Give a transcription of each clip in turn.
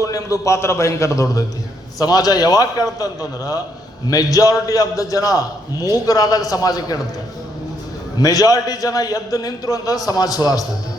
ನಿಮ್ದು ಪಾತ್ರ ಭಯಂಕರ ದೊಡ್ಡದೈತಿ. ಸಮಾಜ ಯಾವಾಗ ಕೇಳುತ್ತೆ ಅಂತಂದ್ರೆ ಮೆಜಾರಿಟಿ ಆಫ್ ದ ಜನ ಮೂಕರಾದಾಗ ಸಮಾಜ ಕೇಳುತ್ತೆ ಮೆಜಾರಿಟಿ ಜನ ಎದ್ದು ನಿಂತರು ಅಂತ ಸಮಾಜ ಸುಧಾರಿಸ್ತೈತಿ.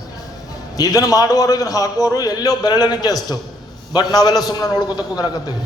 ಇದನ್ನು ಮಾಡುವವರು, ಇದನ್ನು ಹಾಕುವವರು ಎಲ್ಲೋ ಬೆರಳೆಣಿಕೆ ಅಷ್ಟು. ಬಟ್ ನಾವೆಲ್ಲ ಸುಮ್ಮನೆ ನೋಡ್ಕೊತ ಕುಂದ್ರಾಕತ್ತೀವಿ.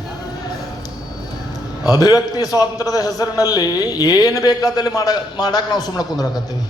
ಅಭಿವ್ಯಕ್ತಿ ಸ್ವಾತಂತ್ರ್ಯದ ಹೆಸರಿನಲ್ಲಿ ಏನು ಬೇಕಾದಲ್ಲಿ ಮಾಡ ಮಾಡಕ್ಕೆ ನಾವು ಸುಮ್ಮನೆ ಕುಂದ್ರಾಕತ್ತೀವಿ.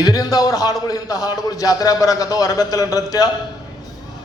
ಇದರಿಂದ ಅವ್ರ ಹಾಡುಗಳು ಇಂಥ ಹಾಡುಗಳು ಜಾತ್ರೆ ಬರಕತ್ತವು ಅರಬೆತ್ತಲ ನೃತ್ಯ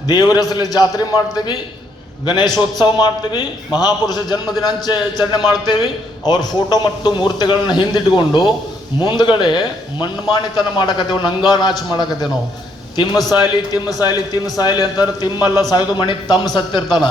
ದೇವರ ಹೆಸರಲ್ಲಿ ಜಾತ್ರೆ ಮಾಡ್ತೀವಿ, ಗಣೇಶೋತ್ಸವ ಮಾಡ್ತೀವಿ, ಮಹಾಪುರುಷ ಜನ್ಮ ಆಚರಣೆ ಮಾಡ್ತೀವಿ. ಅವ್ರ ಫೋಟೋ ಮತ್ತು ಮೂರ್ತಿಗಳನ್ನ ಹಿಂದಿಟ್ಕೊಂಡು ಮುಂದ್ಗಡೆ ಮಣ್ಮಾಣಿತನ ಮಾಡಕತ್ತೇವೆ, ನಂಗಾನಾಚ್ ಮಾಡಕತ್ತೇವೆ ನಾವು. ತಿಮ್ಮ ಸಾಯಲಿ ತಿಮ್ಮ ಸಾಯಲಿ, ತಿಮ್ಮ ಸಾಯ್ಲಿ ಅಂತಾರೆ, ತಿಮ್ಮಲ್ಲ ಸಾಯ್ದು ಮಣಿ ತಮ್ಮ ಸತ್ತಿರ್ತಾನ.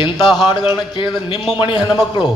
ಇಂಥ ಹಾಡುಗಳನ್ನ ಕೇಳಿದ ನಿಮ್ಮ ಮಣಿ ಹೆಣ್ಮಕ್ಳು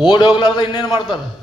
ಓಡಿ ಹೋಗ್ಲಾರ್ದ ಇನ್ನೇನು ಮಾಡ್ತಾರೆ?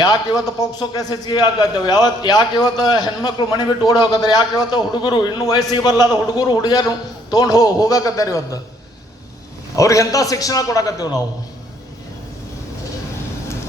ಯಾಕೆ ಇವತ್ತು ಪೋಕ್ಸೋ ಕೇಸ್ ಹೆಚ್ಚಿಗೆ ಆಗತ್ತೇವೆ ಯಾವತ್ತು ಯಾಕೆ ಇವತ್ತು ಹೆಣ್ಮಕ್ಳು ಮನೆ ಬಿಟ್ಟು ಓಡಿ ಹೋಗತ್ತಾರೆ? ಯಾಕೆ ಇವತ್ತು ಹುಡುಗರು, ಇನ್ನೂ ವಯಸ್ಸಿಗೆ ಬರಲಾದ ಹುಡುಗರು, ಹುಡುಗಿಯರು ತೊಗೊಂಡು ಹೋಗಿ ಹೋಗಕತ್ತಾರೆ ಇವತ್ತು? ಅವ್ರಿಗೆ ಎಂಥ ಶಿಕ್ಷಣ ಕೊಡಕತ್ತೀವಿ ನಾವು?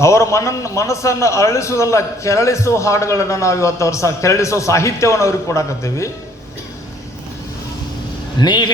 ಅವರ ಮನನ್ನು ಮನಸ್ಸನ್ನು ಅರಳಿಸುವುದಲ್ಲ, ಕೆರಳಿಸುವ ಹಾಡುಗಳನ್ನು ನಾವು ಇವತ್ತು ಅವ್ರ ಸಹ ಕೆರಳಿಸೋ ಸಾಹಿತ್ಯವನ್ನು ಅವ್ರಿಗೆ ಕೊಡಕತ್ತೀವಿ.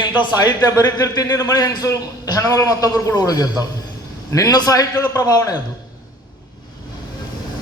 ಇಂಥ ಸಾಹಿತ್ಯ ಬರೀತಿರ್ತೀನಿ ನಿನ್ನ ಮನೆ ಹೆಂಗಸು ಹೆಣ್ಮಗಳು ಮತ್ತೊಬ್ಬರು ಕೂಡ ಹುಡುಗಿರ್ತಾವೆ ನಿನ್ನ ಸಾಹಿತ್ಯದ ಪ್ರಭಾವನೆ ಅದು.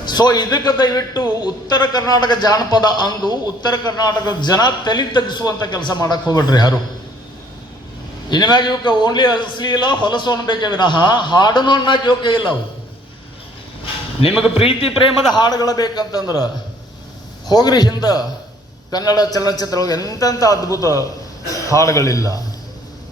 ಸೊ ಇದಕ್ಕೆ ದಯವಿಟ್ಟು ಉತ್ತರ ಕರ್ನಾಟಕ ಜಾನಪದ ಅಂದು ಉತ್ತರ ಕರ್ನಾಟಕದ ಜನ ತಲೆ ತಗ್ಗಿಸುವಂಥ ಕೆಲಸ ಮಾಡಕ್ಕೆ ಹೋಗ್ಬೇಡ್ರಿ ಯಾರು. ಇನ್ಮ್ಯಾಗ ಇವಕ್ಕೆ ಓನ್ಲಿ ಅಸಲಿ ಇಲ್ಲ ಹೊಲಸು ಅನ್ಬೇಕೇ ವಿನಃ ಹಾಡನು ಅನ್ನಕ್ಕೆ ಯೋಗ್ಯ ಇಲ್ಲ ಅವು. ನಿಮಗೆ ಪ್ರೀತಿ ಪ್ರೇಮದ ಹಾಡುಗಳು ಬೇಕಂತಂದ್ರೆ ಹೋಗ್ರಿ ಹಿಂದೆ ಕನ್ನಡ ಚಲನಚಿತ್ರ ಎಂತೆಂಥ ಅದ್ಭುತ ಹಾಡುಗಳಿಲ್ಲ.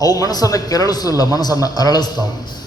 ಅವು ಮನಸ್ಸನ್ನು ಕೆರಳಿಸೋದಿಲ್ಲ, ಮನಸ್ಸನ್ನು ಅರಳಿಸ್ತಾವೆ.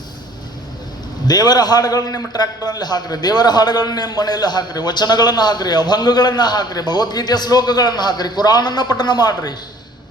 ದೇವರ ಹಾಡುಗಳನ್ನ ನಿಮ್ಮ ಟ್ರ್ಯಾಕ್ಟರ್ನಲ್ಲಿ ಹಾಕ್ರಿ, ದೇವರ ಹಾಡುಗಳನ್ನ ನಿಮ್ಮ ಮನೆಯಲ್ಲಿ ಹಾಕ್ರಿ, ವಚನಗಳನ್ನು ಹಾಕ್ರಿ, ಅಭಂಗಗಳನ್ನು ಹಾಕ್ರಿ, ಭಗವದ್ಗೀತೆಯ ಶ್ಲೋಕಗಳನ್ನು ಹಾಕ್ರಿ, ಕುರಾನನ್ನು ಪಠನ ಮಾಡ್ರಿ.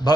ಬ,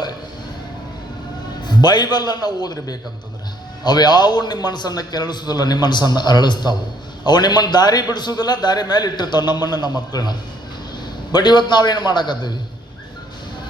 ಬೈಬಲನ್ನು ಓದ್ರಿ ಬೇಕಂತಂದ್ರೆ. ಅವು ಯಾವು ನಿಮ್ಮ ಮನಸ್ಸನ್ನು ಕೆರಳಿಸೋದಿಲ್ಲ ನಿಮ್ಮ ಮನಸ್ಸನ್ನು ಅರಳಿಸ್ತಾವು. ಅವು ನಿಮ್ಮನ್ನು ದಾರಿ ಬಿಡಿಸೋದಿಲ್ಲ ದಾರಿ ಮೇಲೆ ಇಟ್ಟಿರ್ತಾವೆ, ನಮ್ಮನ್ನು ನಮ್ಮ ಮಕ್ಕಳನ್ನ. ಬಟ್ ಇವತ್ತು ನಾವೇನು ಮಾಡಕತ್ತೀವಿ?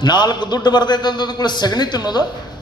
ನಾಲ್ಕು ದುಡ್ಡು ಬರ್ತೈತೆ ಅಂತಂದ ಕೂಡ ಸಗಣಿ ತಿನ್ನೋದು?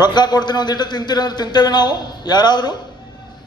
ರೊಕ್ಕ ಕೊಡ್ತೀನಿ ಒಂದು ಇಟ್ಟು ತಿಂತೀರಿ ಅಂದ್ರೆ ತಿಂತೇವೆ ನಾವು. ಯಾರಾದರೂ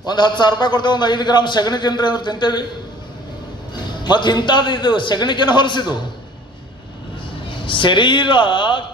ಒಂದು ಹತ್ತು ಸಾವಿರ ರೂಪಾಯಿ ಕೊಡ್ತೇವೆ, ಒಂದು ಐದು ಗ್ರಾಮ್ ಸಗಣಿ ತಿನ್ನಿರಿ ಅಂದ್ರೆ ತಿಂತೇವೆ. ಮತ್ತು ಇಂಥದ್ದು ಇದು ಸಗಣಿಕೆನ ಹೊಲಸಿದು. ಶರೀರ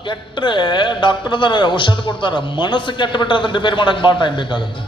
ಕೆಟ್ಟರೆ ಡಾಕ್ಟರ್ದಾರ ಔಷಧ ಕೊಡ್ತಾರೆ. ಮನಸ್ಸು ಕೆಟ್ಟ ಬಿಟ್ಟರೆ ಅದನ್ನು ರಿಪೇರ್ ಮಾಡೋಕೆ ಭಾಳ ಟೈಮ್ ಬೇಕಾಗುತ್ತೆ.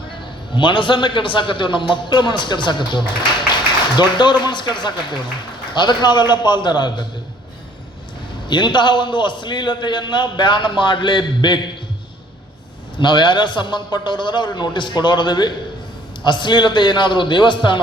ಮನಸ್ಸನ್ನು ಕೆಡ್ಸಾಕತ್ತೀವಿ ನಮ್ಮ ಮಕ್ಕಳ ಮನಸ್ಸು ಕೆಡ್ಸಾಕತ್ತೀವಿ ನಾವು. ದೊಡ್ಡವ್ರ ಮನಸ್ಸು ಕೆಡ್ಸಾಕತ್ತೀವಿ ನಾವು. ಅದಕ್ಕೆ ನಾವೆಲ್ಲ ಪಾಲ್ದಾರ ಆಗತ್ತೀವಿ. ಇಂತಹ ಒಂದು ಅಶ್ಲೀಲತೆಯನ್ನು ಬ್ಯಾನ್ ಮಾಡಲೇಬೇಕು. ನಾವು ಯಾರ್ಯಾರು ಸಂಬಂಧಪಟ್ಟವ್ರು ಅವ್ರಿಗೆ ನೋಟಿಸ್ ಕೊಡೋರದೇವಿ. ಅಶ್ಲೀಲತೆ ಏನಾದರೂ ದೇವಸ್ಥಾನ,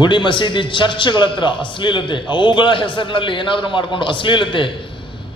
ಗುಡಿ ಮಸೀದಿ, ಚರ್ಚ್ಗಳ ಹತ್ರ ಅಶ್ಲೀಲತೆ, ಅವುಗಳ ಹೆಸರಿನಲ್ಲಿ ಏನಾದರೂ ಮಾಡಿಕೊಂಡು ಅಶ್ಲೀಲತೆ,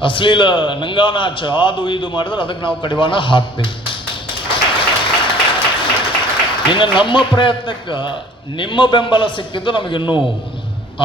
ಅಶ್ಲೀಲ ನಂಗಾನಾಚ, ಅದು ಇದು ಮಾಡಿದ್ರೆ ಅದಕ್ಕೆ ನಾವು ಕಡಿವಾಣ ಹಾಕ್ತೇವೆ ಇನ್ನು ನಮ್ಮ ಪ್ರಯತ್ನಕ್ಕೆ ನಿಮ್ಮ ಬೆಂಬಲ ಸಿಕ್ಕಿದ್ದು ನಮಗಿನ್ನೂ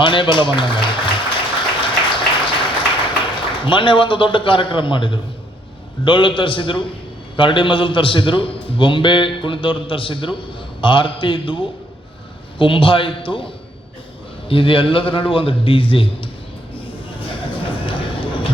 ಆನೆ ಬಲ ಬಂದಂಗಾಗುತ್ತೆ. ಮೊನ್ನೆ ಒಂದು ದೊಡ್ಡ ಕಾರ್ಯಕ್ರಮ ಮಾಡಿದರು. ಡೊಳ್ಳು ತರಿಸಿದ್ರು, ಕರಡಿ ಮಜಲು ತರಿಸಿದ್ರು, ಗೊಂಬೆ ಕುಣಿದವ್ರನ್ನ ತರಿಸಿದ್ರು, ಆರತಿ ಇದ್ವು, ಕುಂಭ ಇತ್ತು ಇದೆಲ್ಲದರ ನಡುವೆ ಒಂದು ಡಿ ಜೆ ಇತ್ತು.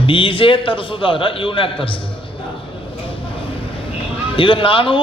ಡಿ ಜೆ ತರಿಸೋದಾದ್ರೆ ಇವನ್ನ ಯಾಕೆ ತರಿಸಿದ್ರು? ಇದನ್ನು ನಾನು,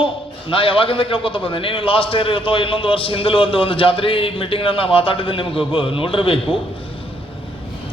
ನಾ ಯಾವಾಗಿಂದ ಕೇಳ್ಕೊತ ಬಂದೆ, ನೀವು ಲಾಸ್ಟ್ ಇಯರ್ ಅಥವಾ ಇನ್ನೊಂದು ವರ್ಷ ಹಿಂದಲೂ ಒಂದು ಒಂದು ಜಾತ್ರೆ ಮೀಟಿಂಗ್ನ ನಾನು ಮಾತಾಡಿದ್ದು ನಿಮ್ಗೆ ನೋಡಿರಬೇಕು.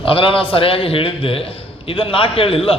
ಅದನ್ನು ಅದರ ನಾನು ಸರಿಯಾಗಿ ಹೇಳಿದ್ದೆ. ಇದನ್ನು ನಾ ಕೇಳಿಲ್ಲ.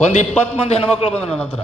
ಒಂದು ಇಪ್ಪತ್ತು ಮಂದಿ ಹೆಣ್ಮಕ್ಳು ಬಂದರು ನನ್ನ ಹತ್ರ.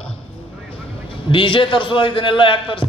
ಡಿ ಜೆ ತರಿಸೋ ಇದನ್ನೆಲ್ಲ ಯಾಕೆ ತರಿಸ್